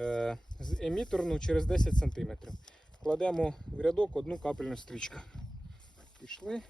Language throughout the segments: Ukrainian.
е, з еміторну через 10 см. Кладемо в рядок одну капельну стрічку. Пішли.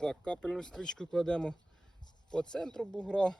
Так, капельну стрічку кладемо по центру бугра.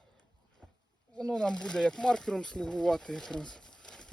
Воно нам буде як маркером слугувати якраз.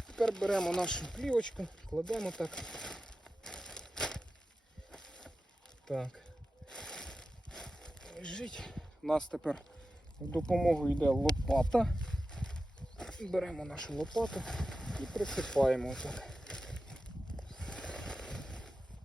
Тепер беремо нашу плівочку, кладемо так. Так. Лежить. У нас тепер в допомогу йде лопата. Беремо нашу лопату і присипаємо отак.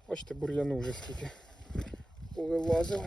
Бачите, бур'яну вже скільки повилазило.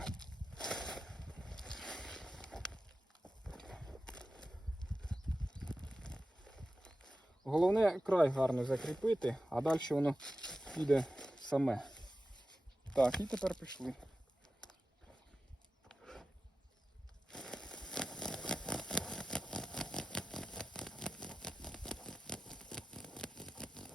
Головне край гарно закріпити, а далі воно піде саме. Так, і тепер пішли.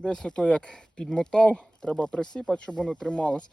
Десь ото як підмотав, треба присипати, щоб воно трималось.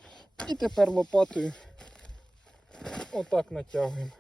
І тепер лопатою отак натягуємо.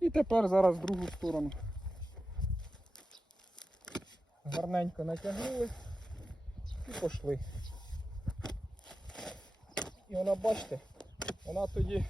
І тепер зараз в другу сторону. Гарненько натягнули і пішли. І вона, бачите, вона тоді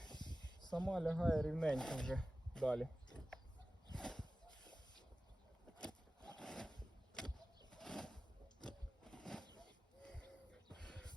сама лягає рівненько вже далі.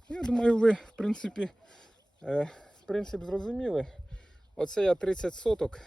Я думаю, ви, в принципі, е, принцип зрозуміли. Оце я 30 соток.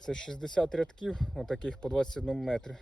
Це 60 рядків, отаких по 21 метрі.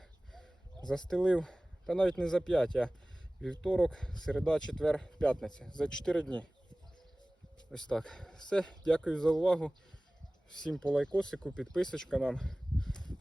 Застелив, та навіть не за 5, а вівторок, середа, четвер, п'ятниця. За 4 дні. Ось так. Все, дякую за увагу. Всім по лайкосику, підписочка нам.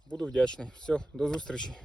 Буду вдячний. Все, до зустрічі.